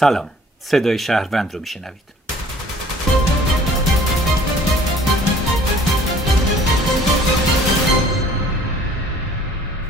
سلام. صدای شهروند رو میشنوید.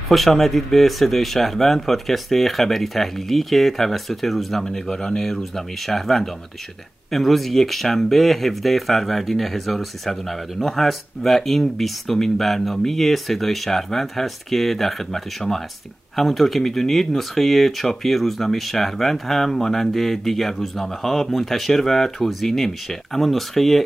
خوش آمدید به صدای شهروند پادکست خبری تحلیلی که توسط روزنامه نگاران روزنامه شهروند آماده شده. امروز یک شنبه 17 فروردین 1399 هست و این بیستمین برنامه صدای شهروند هست که در خدمت شما هستیم. همونطور که می‌دونید نسخه چاپی روزنامه شهروند هم مانند دیگر روزنامه ها منتشر و توضیح نمیشه. اما نسخه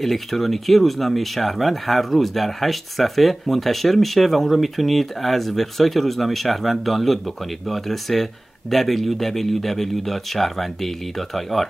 الکترونیکی روزنامه شهروند هر روز در هشت صفحه منتشر میشه و اون رو می‌تونید از وبسایت روزنامه شهروند دانلود بکنید به آدرس www.شهروندdaily.ir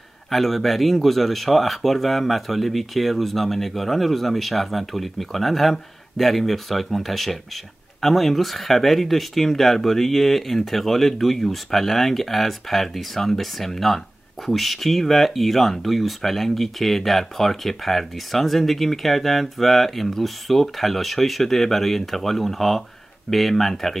علاوه بر این گزارش ها اخبار و مطالبی که روزنامه نگاران روزنامه شهروند تولید می‌کنند هم در این وبسایت منتشر میشه. اما امروز خبری داشتیم درباره انتقال دو یوزپلنگ از پردیسان به سمنان. کوشکی و ایران دو یوزپلنگی که در پارک پردیسان زندگی می‌کردند و امروز صبح تلاشهایی شده برای انتقال اونها به منطقه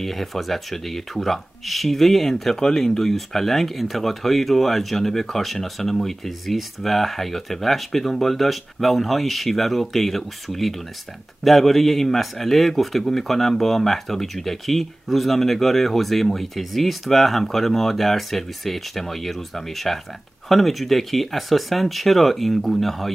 حفاظت شده توران. شیوه انتقال این دو یوزپلنگ انتقادهایی رو از جانب کارشناسان محیط زیست و حیات وحش به دنبال داشت و اونها این شیوه رو غیر اصولی دونستند. درباره این مسئله گفتگو می‌کنم با محتاب جودکی روزنامهنگار حوزه محیط زیست و همکار ما در سرویس اجتماعی روزنامه شهروند. خانم جودکی اساسا چرا این گونه های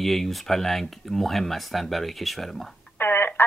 یوزپلنگ مهم هستند برای کشور ما؟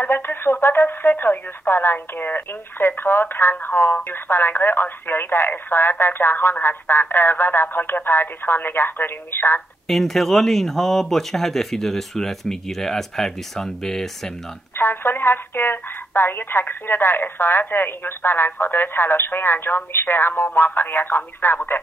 البته صحبت از سه تا یوز پلنگ این سه تا تنها یوز پلنگ های آسیایی در اسارت در جهان هستند و در پاک پردیسان نگهداری میشن. انتقال اینها با چه هدفی داره صورت می‌گیره از پردیسان به سمنان؟ چند سالی هست که برای تکثیر در اسارت این یوز پلنگ ها داره تلاش های انجام میشه اما موفقیت آمیز نبوده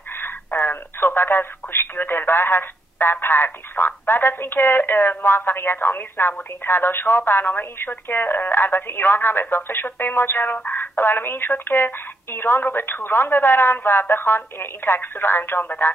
صحبت از کوشکی و دلبر هست. در پردیسان. بعد از اینکه موفقیت آمیز نبود این تلاش ها برنامه این شد که البته ایران هم اضافه شد به این ماجرا و برنامه این شد که ایران رو به توران ببرن و بخوان این تکثیر رو انجام بدن.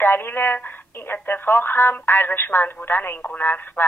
دلیل این اتفاق هم ارزشمند بودن این گونه است و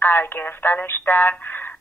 قرار گرفتنش در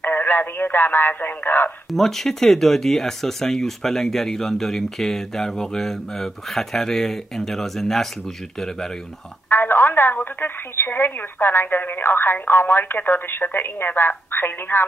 رده در مرز انقراض. ما چه تعدادی اساسا یوزپلنگ در ایران داریم که در واقع خطر انقراض نسل وجود داره برای اونها؟ در حدود سی چهل یوزپلنگ داریم. یعنی آخرین آماری که داده شده اینه و خیلی هم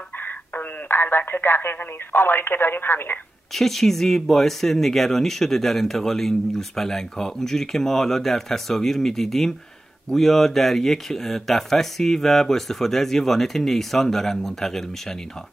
البته دقیق نیست. آماری که داریم همینه. چه چیزی باعث نگرانی شده در انتقال این یوزپلنگ ها اونجوری که ما حالا در تصاویر می‌دیدیم گویا در یک قفسی و با استفاده از یه وانت نیسان دارن منتقل میشن اینها.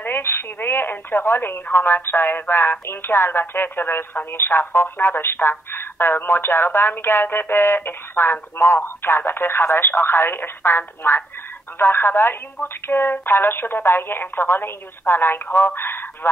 مسئله شیوه انتقال اینها مطرحه و اینکه البته اطلاع رسانی شفاف نداشتن. ماجرا برمیگرده به اسفند ماه که البته خبرش آخری اسفند اومد. و خبر این بود که تلاش شده برای انتقال این یوز پلنگ ها و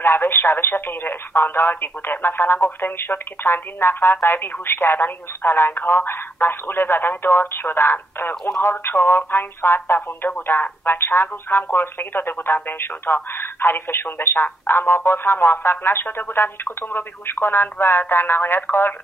روش روش غیر استانداردی بوده. مثلا گفته می‌شد که چندین نفر برای بیهوش کردن یوز پلنگ ها مسئول زدن دارت شدن. اونها رو چهار پنج ساعت دوونده بودن و چند روز هم گرسنگی داده بودن بهشون تا حریفشون بشن. اما باز هم موفق نشده بودن هیچ کتوم رو بیهوش کنند و در نهایت کار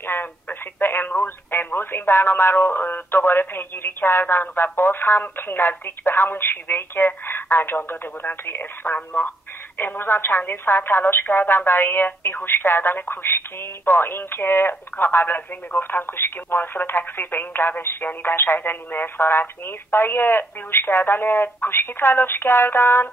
رسید به امروز. امروز این برنامه رو دوباره پیگیری کردن و باز هم نزدیک به همون شیوهی که انجام داده بودن توی اسفند ماه. امروز هم چندین ساعت تلاش کردم برای بیهوش کردن کوشکی با اینکه قبل از این می‌گفتن کوشکی مناسب تکثیر به این روش یعنی در شرایط نیمه اسارت نیست. برای بیهوش کردن کوشکی تلاش کردن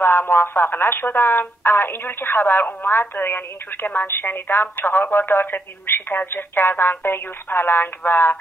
و موفق نشدن اینجوری که خبر اومد یعنی اینجور که من شنیدم چهار بار دارت بیهوشی تزریق کردن به یوز پلنگ و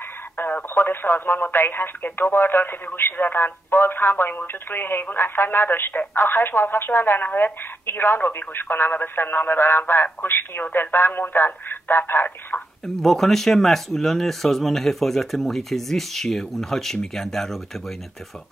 خود سازمان مدعی هست که دو بار دارت بیهوشی زدن. باز هم با این وجود روی حیوان اثر نداشته. آخرش موفق شدن در نهایت ایران رو بیهوش کنن و به سمنان ببرن و کوشکی و دلبر موندن در پردیسان. واکنش مسئولان سازمان حفاظت محیط زیست چیه؟ اونها چی میگن در رابطه با این اتفاق؟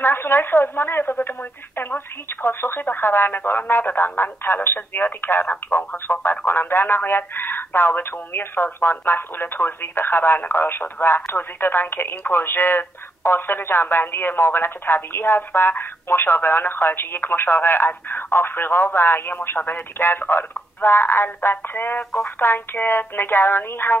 مسئولای سازمان حفاظت محیط امروز هیچ پاسخی به خبرنگاران ندادن. من تلاش زیادی کردم که با اونها صحبت کنم. در نهایت روابط عمومی سازمان مسئول توضیح به خبرنگارا شد و توضیح دادن که این پروژه حاصل جنبندی معاونت طبیعی هست و مشاوران خارجی یک مشاور از آفریقا و یه مشاور دیگه از آرگو و البته گفتن که نگرانی هم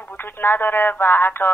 وجود نداره و حتی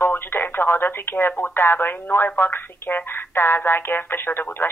با وجود انتقاداتی که بود درباره نوع باکسی که در نظر گرفته شده بود و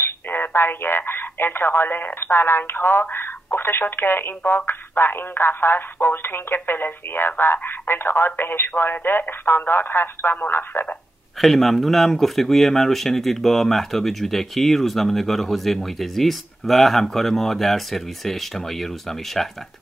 برای انتقال سه پلنگ ها گفته شد که این باکس و این قفس با وجود اینکه فلزیه و انتقاد بهش وارده استاندارد هست و مناسبه. خیلی ممنونم. گفتگوی من رو شنیدید با مهتاب جودکی روزنامه‌نگار حوزه محیط زیست و همکار ما در سرویس اجتماعی روزنامه شهروند.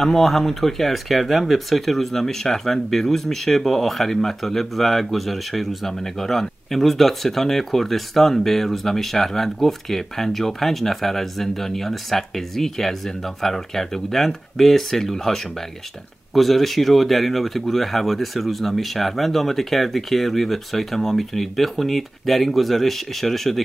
اما همونطور که ارز کردم وبسایت روزنامه شهروند بروز میشه با آخرین مطالب و گزارش های روزنامه نگاران امروز دادستان کردستان به روزنامه شهروند گفت که 55 نفر از زندانیان سقزی که از زندان فرار کرده بودند به سلول هاشون برگشتند. گزارشی رو در این رابطه گروه حوادث روزنامه شهروند آماده کرده که روی وبسایت ما می‌تونید بخونید. در این گزارش اشاره شده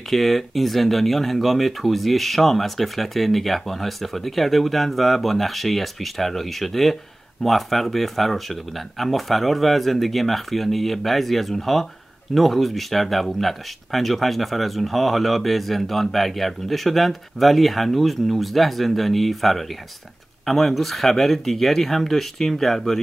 که این زندانیان هنگام توزیع شام از قفلت نگهبان ها استفاده کرده بودند و با نقشه ای از پیش طراحی شده موفق به فرار شده بودند. اما فرار و زندگی مخفیانه بعضی از اونها نه روز بیشتر دوام نداشت. 55 نفر از اونها حالا به زندان برگردونده شدند ولی هنوز 19 زندانی فراری هستند. اما امروز خبر دیگری هم داشتیم درباره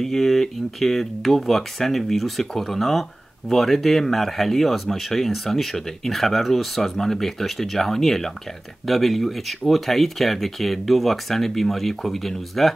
اینکه دو واکسن ویروس کرونا وارد مرحله آزمایش های انسانی شده. این خبر رو سازمان بهداشت جهانی اعلام کرده. WHO تایید کرده که دو واکسن بیماری کووید 19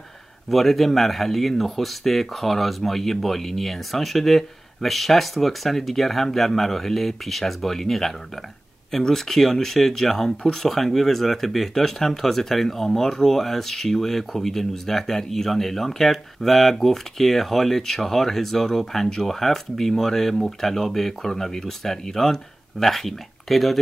وارد مرحله نخست کارآزمایی بالینی انسان شده و 60 واکسن دیگر هم در مراحل پیش از بالینی قرار دارند. امروز کیانوش جهانپور سخنگوی وزارت بهداشت هم تازه ترین آمار رو از شیوع کووید 19 در ایران اعلام کرد و گفت که حال 4057 بیمار مبتلا به کرونا ویروس در ایران وخیمه. تعداد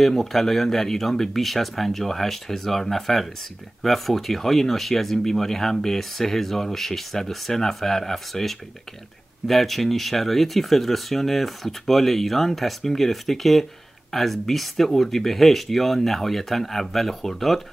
مبتلایان در ایران به بیش از 58 هزار نفر رسیده و فوتی های ناشی از این بیماری هم به 3603 نفر افزایش پیدا کرده. در چنین شرایطی فدراسیون فوتبال ایران تصمیم گرفته که از 20 اردیبهشت یا نهایتا اول خرداد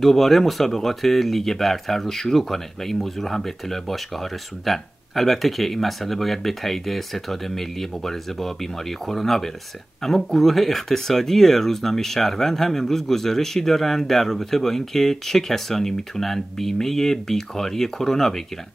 دوباره مسابقات لیگ برتر رو شروع کنه و این موضوع رو هم به اطلاع باشگاه ها رسوندن. البته که این مسئله باید به تایید ستاد ملی مبارزه با بیماری کرونا برسه. اما گروه اقتصادی روزنامه شهروند هم امروز گزارشی دارند در رابطه با اینکه چه کسانی می‌تونن بیمه بیکاری کرونا بگیرن.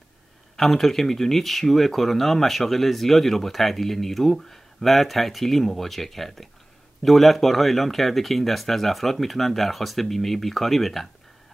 همونطور که می‌دونید شیوع کرونا مشاغل زیادی رو با تعدیل نیرو و تعطیلی مواجه کرده. دولت بارها اعلام کرده که این دسته از افراد می‌تونن درخواست بیمه بیکاری بدن.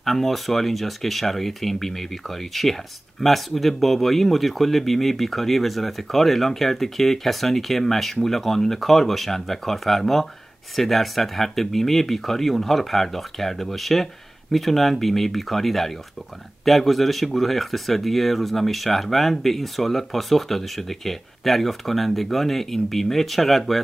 اما سوال اینجاست که شرایط این بیمه بیکاری چی هست؟ مسعود بابایی مدیر کل بیمه بیکاری وزارت کار اعلام کرده که کسانی که مشمول قانون کار باشند و کارفرما سه درصد حق بیمه بیکاری اونها رو پرداخت کرده باشه می‌تونن بیمه بیکاری دریافت بکنن. در گزارش گروه اقتصادی روزنامه شهروند به این سوالات پاسخ داده شده که دریافت کنندگان این بیمه چقدر باید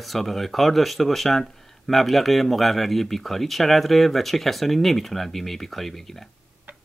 سابقه کار داشته باشند مبلغ مقرری بیکاری چقدره و چه کسانی نمی‌تونن بیمه بیکاری بگیرن.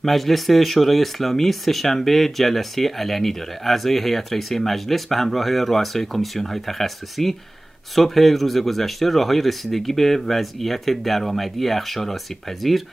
مجلس شورای اسلامی سهشنبه جلسه علنی داره. اعضای هیئت رئیسه مجلس به همراه رؤسای کمیسیون های تخصصی صبح روز گذشته راههای رسیدگی به وضعیت درآمدی اخشار آسیب پذیر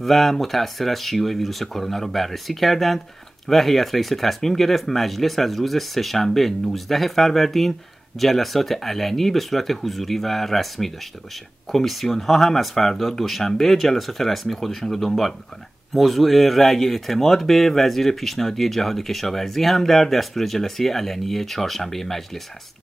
و متأثر از شیوع ویروس کرونا را بررسی کردند و هیئت رئیسه تصمیم گرفت مجلس از روز سهشنبه 19 فروردین جلسات علنی به صورت حضوری و رسمی داشته باشه. کمیسیون ها هم از فردا دوشنبه جلسات رسمی خودشون رو دنبال می‌کنن. موضوع رأی اعتماد به وزیر پیشنهادی جهاد کشاورزی هم در دستور جلسه علنی چهارشنبه مجلس هست.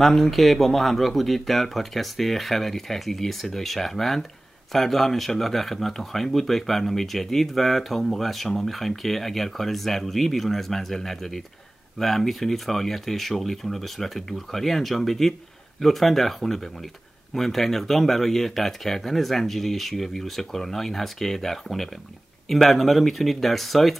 ممنون که با ما همراه بودید در پادکست خبری تحلیلی صدای شهروند. فردا هم انشالله در خدمتون خواهیم بود با یک برنامه جدید و تا اون موقع از شما می‌خوایم که اگر کار ضروری بیرون از منزل ندارید و می‌تونید فعالیت شغلیتون رو به صورت دورکاری انجام بدید لطفا در خونه بمونید. مهمترین اقدام برای قطع کردن زنجیره شیوع ویروس کرونا این هست که در خونه بمونید. این برنامه رو می‌تونید در سایت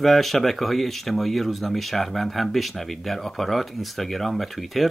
و شبکه های اجتماعی روزنامه شهروند هم بشنوید. در آپارات، اینستاگرام و توییتر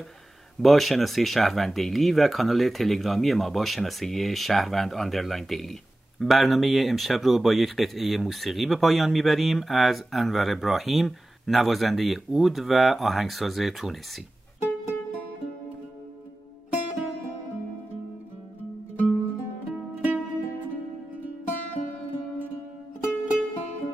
با شناسه شهروند daily و کانال تلگرامی ما با شناسه شهروند underline daily. برنامه امشب رو با یک قطعه موسیقی به پایان می‌بریم از انور ابراهیم نوازنده عود و آهنگساز تونسی.